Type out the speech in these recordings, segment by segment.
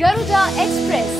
Garuda express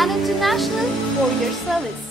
and international courier service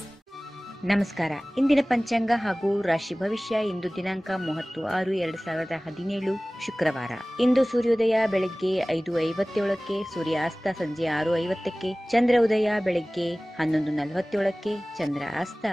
ನಮಸ್ಕಾರ. ಇಂದಿನ ಪಂಚಾಂಗ ಹಾಗೂ ರಾಶಿ ಭವಿಷ್ಯ ಇಂದು ದಿನಾಂಕ ಮೂವತ್ತು ಆರು ಎರಡು ಸಾವಿರದ ಹದಿನೇಳು ಶುಕ್ರವಾರ. ಇಂದು ಸೂರ್ಯೋದಯ ಬೆಳಗ್ಗೆ ಐದು ಐವತ್ತೇಳಕ್ಕೆ ಸೂರ್ಯಾಸ್ತ ಸಂಜೆ ಆರು ಐವತ್ತಕ್ಕೆ, ಚಂದ್ರ ಉದಯ ಬೆಳಗ್ಗೆ ಹನ್ನೊಂದು ನಲವತ್ತೇಳಕ್ಕೆ, ಚಂದ್ರ ಅಸ್ತ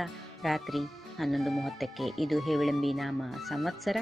ರಾತ್ರಿ ಹನ್ನೊಂದು ಮೂವತ್ತಕ್ಕೆ. ಇದು ಹೇವಿಳಂಬಿ ನಾಮ ಸಂವತ್ಸರ.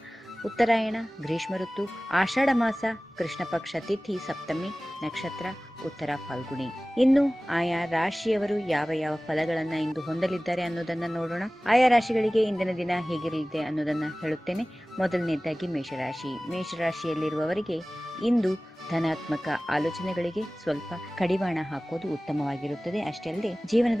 ಉತ್ತರಾಯಣ, ಗ್ರೀಷ್ಮ ಋತು, ಆಷಾಢ ಮಾಸ, ಕೃಷ್ಣ ಪಕ್ಷ ತಿಥಿ, ಸಪ್ತಮಿ, ನಕ್ಷತ್ರ, ಉತ್ತರ ಫಾಲ್ಗುಣಿ. ಇನ್ನು ಆಯಾ ರಾಶಿಯವರು ಯಾವ ಯಾವ ಫಲಗಳನ್ನ ಇಂದು ಹೊಂದಲಿದ್ದಾರೆ ಅನ್ನೋದನ್ನ ನೋಡೋಣ. ಆಯಾ ರಾಶಿಗಳಿಗೆ ಇಂದಿನ ದಿನ ಹೇಗಿರಲಿದೆ ಅನ್ನೋದನ್ನ ಹೇಳುತ್ತೇನೆ. ಮೊದಲನೇದಾಗಿ ಮೇಷರಾಶಿ. ಮೇಷರಾಶಿಯಲ್ಲಿರುವವರಿಗೆ ಇಂದು ಧನಾತ್ಮಕ ಆಲೋಚನೆಗಳಿಗೆ ಸ್ವಲ್ಪ ಕಡಿವಾಣ ಹಾಕೋದು ಉತ್ತಮವಾಗಿರುತ್ತದೆ. ಅಷ್ಟೇ ಅಲ್ಲದೆ ಜೀವನದ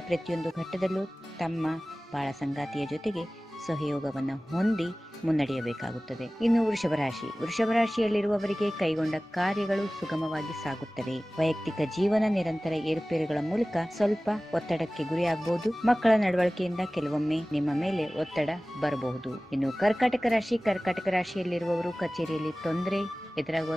ಪ್ರತಿಯೊಂದು ಘಟ್ಟದಲ್ಲೂ ತಮ್ಮ ಬಾಳ ಸಂಗಾತಿಯ ಜೊತೆಗೆ ಸಹಯೋಗವನ್ನು ಹೊಂದಿ ಮುನ್ನಡೆಯಬೇಕಾಗುತ್ತದೆ. ಇನ್ನು ವೃಷಭ ರಾಶಿ. ವೃಷಭ ರಾಶಿಯಲ್ಲಿರುವವರಿಗೆ ಕೈಗೊಂಡ ಕಾರ್ಯಗಳು ಸುಗಮವಾಗಿ ಸಾಗುತ್ತವೆ. ವೈಯಕ್ತಿಕ ಜೀವನ ನಿರಂತರ ಏರುಪೇರುಗಳ ಮೂಲಕ ಸ್ವಲ್ಪ ಒತ್ತಡಕ್ಕೆ ಗುರಿಯಾಗಬಹುದು. ಮಕ್ಕಳ ನಡವಳಿಕೆಯಿಂದ ಕೆಲವೊಮ್ಮೆ ನಿಮ್ಮ ಮೇಲೆ ಒತ್ತಡ ಬರಬಹುದು. ಇನ್ನು ಕರ್ಕಾಟಕ ರಾಶಿ. ಕರ್ಕಾಟಕ ರಾಶಿಯಲ್ಲಿರುವವರು ಕಚೇರಿಯಲ್ಲಿ ತೊಂದರೆ ಎದುರಾಗುವ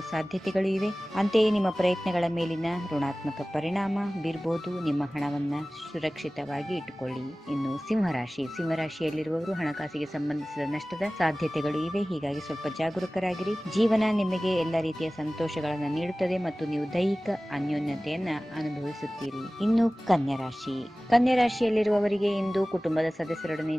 ಸಾಧ್ಯತೆಗಳು ಇವೆ. ಅಂತೆಯೇ ನಿಮ್ಮ ಪ್ರಯತ್ನಗಳ ಮೇಲಿನ ಋಣಾತ್ಮಕ ಪರಿಣಾಮ ಬೀರ್ಬೋದು. ನಿಮ್ಮ ಹಣವನ್ನು ಸುರಕ್ಷಿತವಾಗಿ ಇಟ್ಟುಕೊಳ್ಳಿ ಇನ್ನು ಸಿಂಹರಾಶಿ. ಸಿಂಹರಾಶಿಯಲ್ಲಿರುವವರು ಹಣಕಾಸಿಗೆ ಸಂಬಂಧಿಸಿದ ನಷ್ಟದ ಸಾಧ್ಯತೆಗಳು ಇವೆ. ಹೀಗಾಗಿ ಸ್ವಲ್ಪ ಜಾಗರೂಕರಾಗಿರಿ. ಜೀವನ ನಿಮಗೆ ಎಲ್ಲ ರೀತಿಯ ಸಂತೋಷಗಳನ್ನು ನೀಡುತ್ತದೆ ಮತ್ತು ನೀವು ದೈಹಿಕ ಅನ್ಯೋನ್ಯತೆಯನ್ನ ಅನುಭವಿಸುತ್ತೀರಿ. ಇನ್ನು ಕನ್ಯಾ ರಾಶಿ ಕನ್ಯಾ ರಾಶಿಯಲ್ಲಿರುವವರಿಗೆ ಇಂದು ಕುಟುಂಬದ ಸದಸ್ಯರೊಡನೆ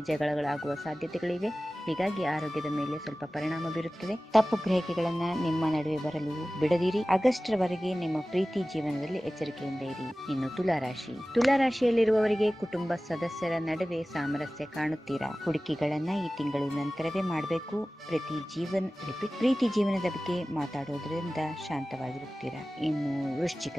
ಜಗಳಗಳಾಗುವ ಸಾಧ್ಯತೆಗಳಿವೆ. ಹೀಗಾಗಿ ಆರೋಗ್ಯದ ಮೇಲೆ ಸ್ವಲ್ಪ ಪರಿಣಾಮ ಬೀರುತ್ತದೆ. ತಪ್ಪು ಗ್ರಹಿಕೆಗಳನ್ನ ನಿಮ್ಮ ನಡುವೆ ಬರಲು ಬಿಡದಿರಿ ಆಗಸ್ಟ್ ರವರೆಗೆ ನಿಮ್ಮ ಪ್ರೀತಿ ಜೀವನದಲ್ಲಿ ಎಚ್ಚರಿಕೆಯಿಂದ ಇರಿ. ಇನ್ನು ತುಲಾರಾಶಿ ತುಲಾರಾಶಿಯಲ್ಲಿರುವವರಿಗೆ ಕುಟುಂಬ ಸದಸ್ಯರ ನಡುವೆ ಸಾಮರಸ್ಯ ಕಾಣುತ್ತೀರಾ? ಹುಡುಕಿಗಳನ್ನ ಈ ತಿಂಗಳು ನಂತರವೇ ಮಾಡಬೇಕು. ಪ್ರತಿ ಜೀವನ್ ರಿಪೀಟ್ ಪ್ರೀತಿ ಜೀವನದ ಬಗ್ಗೆ ಮಾತಾಡೋದ್ರಿಂದ ಶಾಂತವಾಗಿರುತ್ತೀರಾ? ಇನ್ನು ವೃಶ್ಚಿಕ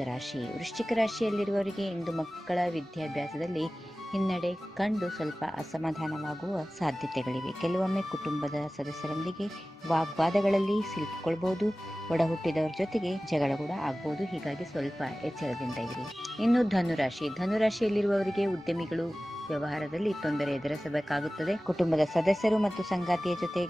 ರಾಶಿ. ವೃಶ್ಚಿಕ ರಾಶಿಯಲ್ಲಿರುವವರಿಗೆ ಇಂದು ಮಕ್ಕಳ ವಿದ್ಯಾಭ್ಯಾಸದಲ್ಲಿ ಹಿನ್ನಡೆ ಕಂಡು ಸ್ವಲ್ಪ ಅಸಮಾಧಾನವಾಗುವ ಸಾಧ್ಯತೆಗಳಿವೆ. ಕೆಲವೊಮ್ಮೆ ಕುಟುಂಬದ ಸದಸ್ಯರೊಂದಿಗೆ ವಾಗ್ವಾದಗಳಲ್ಲಿ ಸಿಲುಕಿಕೊಳ್ಬೋದು. ಒಡ ಹುಟ್ಟಿದವರ ಜೊತೆಗೆ ಜಗಳ ಕೂಡ ಆಗ್ಬೋದು. ಹೀಗಾಗಿ ಸ್ವಲ್ಪ ಎಚ್ಚರದಿಂದ ಇರಿ. ಇನ್ನು ಧನುರಾಶಿ. ಧನುರಾಶಿಯಲ್ಲಿರುವವರಿಗೆ ಉದ್ಯಮಿಗಳು ವ್ಯವಹಾರದಲ್ಲಿ ತೊಂದರೆ ಎದುರಿಸಬೇಕಾಗುತ್ತದೆ. ಕುಟುಂಬದ ಸದಸ್ಯರು ಮತ್ತು ಸಂಗಾತಿಯ ಜೊತೆ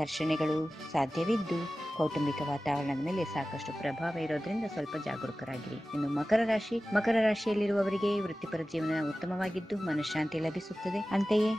ಘರ್ಷಣೆಗಳು ಸಾಧ್ಯವಿದ್ದು, ಕೌಟುಂಬಿಕ ವಾತಾವರಣದ ಮೇಲೆ ಸಾಕಷ್ಟು ಪ್ರಭಾವ ಇರೋದ್ರಿಂದ ಸ್ವಲ್ಪ ಜಾಗರೂಕರಾಗಿರಿ. ಇನ್ನು ಮಕರ ರಾಶಿ, ಮಕರ ರಾಶಿಯಲ್ಲಿರುವವರಿಗೆ ವೃತ್ತಿಪರ ಜೀವನ ಉತ್ತಮವಾಗಿದ್ದು ಮನಃಶಾಂತಿ ಲಭಿಸುತ್ತದೆ. ಅಂತೆಯೇ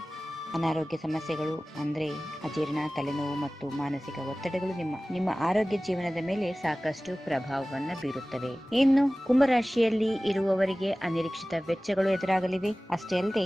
ಅನಾರೋಗ್ಯ ಸಮಸ್ಯೆಗಳು ಅಂದರೆ ಅಜೀರ್ಣ, ತಲೆನೋವು ಮತ್ತು ಮಾನಸಿಕ ಒತ್ತಡಗಳು ನಿಮ್ಮ ನಿಮ್ಮ ಆರೋಗ್ಯ ಜೀವನದ ಮೇಲೆ ಸಾಕಷ್ಟು ಪ್ರಭಾವವನ್ನು ಬೀರುತ್ತವೆ. ಇನ್ನು ಕುಂಭರಾಶಿಯಲ್ಲಿ ಇರುವವರಿಗೆ ಅನಿರೀಕ್ಷಿತ ವೆಚ್ಚಗಳು ಎದುರಾಗಲಿವೆ. ಅಷ್ಟೇ ಅಲ್ಲದೆ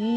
ಈ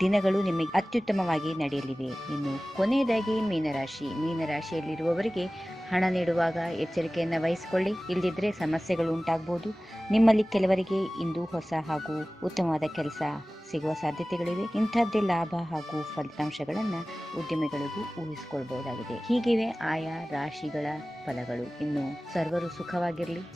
ದಿನಗಳು ನಿಮಗೆ ಅತ್ಯುತ್ತಮವಾಗಿ ನಡೆಯಲಿವೆ. ಇನ್ನು ಕೊನೆಯದಾಗಿ ಮೀನರಾಶಿ. ಮೀನರಾಶಿಯಲ್ಲಿರುವವರಿಗೆ ಹಣ ನೀಡುವಾಗ ಎಚ್ಚರಿಕೆಯನ್ನು ವಹಿಸಿಕೊಳ್ಳಿ. ಇಲ್ಲದಿದ್ದರೆ ಸಮಸ್ಯೆಗಳು ಉಂಟಾಗಬಹುದು ನಿಮ್ಮಲ್ಲಿ ಕೆಲವರಿಗೆ ಇಂದು ಹೊಸ ಹಾಗೂ ಉತ್ತಮವಾದ ಕೆಲಸ ಸಿಗುವ ಸಾಧ್ಯತೆಗಳಿವೆ. ಇಂಥದ್ದೇ ಲಾಭ ಹಾಗೂ ಫಲಿತಾಂಶಗಳನ್ನು ಉದ್ಯಮಿಗಳಿಗೂ ಊಹಿಸಿಕೊಳ್ಬಹುದಾಗಿದೆ. ಹೀಗಿವೆ ಆಯಾ ರಾಶಿಗಳ ಫಲಗಳು. ಇನ್ನು ಸರ್ವರು ಸುಖವಾಗಿರಲಿ,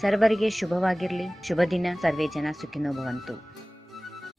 ಸರ್ವರಿಗೆ ಶುಭವಾಗಿರಲಿ. ಶುಭ ದಿನ ಸರ್ವೇ ಜನ ಸುಖಿನೋ ಭವಂತು